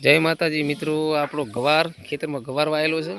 જય માતાજી, મિત્રો, આપણો ગવાર ખેતરમાં ગવાર વાયેલો છે.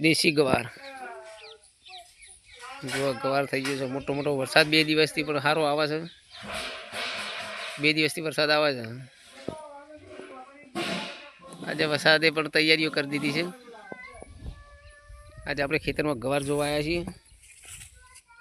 દેશી ગવાર. જો ગવાર થઈ ગયો છે, મોટો મોટો વરસાદ બે દિવસથી પણ સારો આવે છે. બે દિવસથી વરસાદ આવે છે. આજે વરસાદે પણ તૈયારીઓ કરી દીધી છે. આજે આપણે ખેતરમાં ગવાર જોવા આવ્યા છીએ.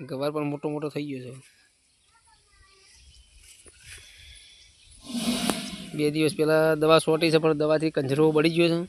ગવાર પણ મોટો મોટો થઈ ગયો છે. બે દિવસ પહેલાં દવા સોટી છે, પણ દવાથી કંજરો બળી ગયો છે.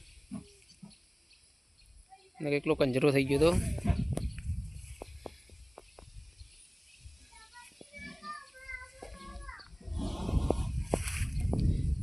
ને એકલો કંજરો થઈ ગયો હતો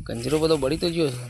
કંજરો બધો બળી તો ગયો છે.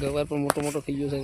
ગવાર પણ મોટો મોટો થઈ ગયો છે.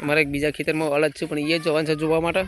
અમારે એક બીજા ખેતરમાં અલગ છે, પણ એ જવાન છે જોવા માટે.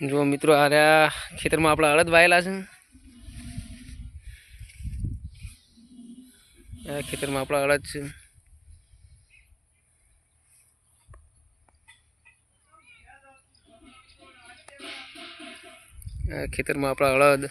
જો મિત્રો આ ખેતરમાં આપણા અડદ વાયેલા છે. આ ખેતરમાં આપણા અડદ છે. ખેતરમાં આપણા અડદ.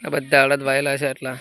આ બધા અડદ વાયેલા છે એટલા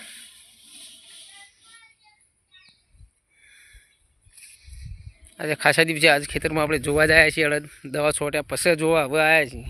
આજે ખાસા દિવસે આજ ખેતરમાં આપણે જોવા જાય છીએ અડદ દવા છોટ્યા પછી જોવા હવે આવ્યા છીએ.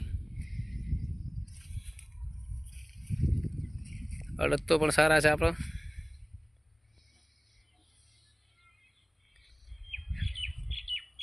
અડદ તો પણ સારા છે આપણા.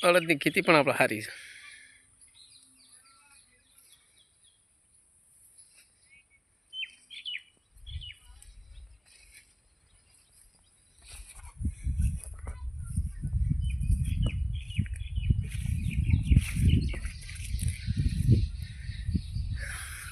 અડદની ખેતી પણ આપણે સારી છે.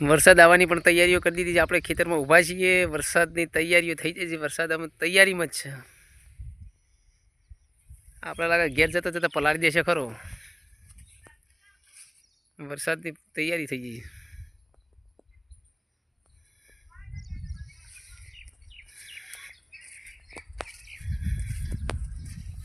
વરસાદ આવવાની પણ તૈયારીઓ કરી દીધી છે. આપણે ખેતરમાં ઊભા છીએ. વરસાદની તૈયારીઓ થઈ જાય છે. વરસાદ આમ તૈયારીમાં જ છે. આપણે લાગે ઘેર જતા જતા પલાળી દેશે ખરો. વરસાદની તૈયારી થઈ ગઈ છે.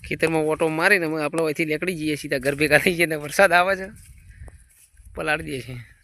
ખેતરમાં ઓટો મારીને અમે આપણે અહીંથી નીકળી જઈએ સીધા ઘર ભેગા થઈ જઈએ ને વરસાદ આવે છે. પલાળી દે છે.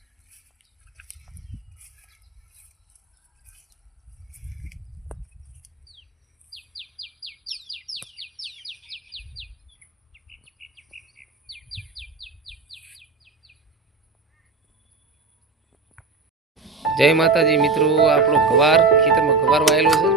જય માતાજી મિત્રો, આપણો ગવાર ખેતરમાં ગવાર વાયેલો છે.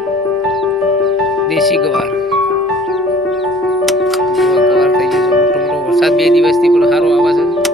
દેશી ગવાર. ગવાર થઈ ગયો મોટો મોટો વરસાદ બે દિવસથી પણ સારો આવે છે.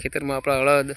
ખેતરમાં આપણા અડદ.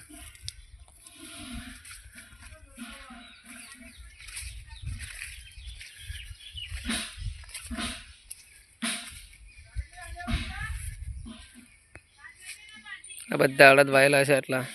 આ બધા અડદ વાયેલા છે એટલા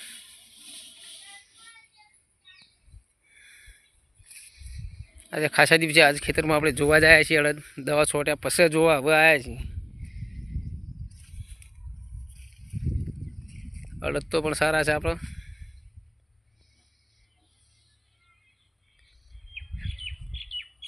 આજે ખાસા દિવસે આજ ખેતરમાં આપણે જોવા જ આવ્યા છીએ અડદ. દવા છોટ્યા પછી જોવા, હવે આવ્યા છીએ. અડદ તો પણ સારા છે આપણા.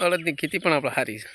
અડદની ખેતી પણ આપણે સારી છે.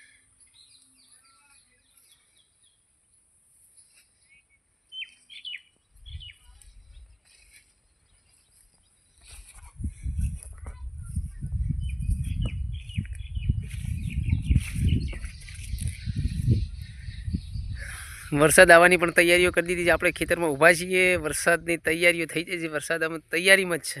વરસાદ આવવાની પણ તૈયારીઓ કરી દીધી છે. આપણે ખેતરમાં ઊભા છીએ. વરસાદની તૈયારીઓ થઈ જાય છે. વરસાદ આમ તૈયારીમાં જ છે.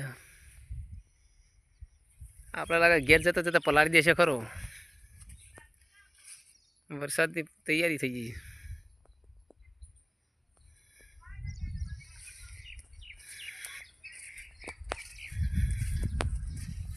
આપણા લાગે ઘેર જતા જતા પલાળી દેશે ખરો. વરસાદની તૈયારી થઈ ગઈ છે.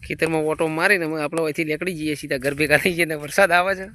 ખેતરમાં ઓટો મારીને અમે આપણે અહીંથી નીકળી જઈએ સીધા ઘર ભેગા થઈ જઈએ ને વરસાદ આવે છે.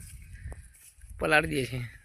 પલાળી દઈએ છીએ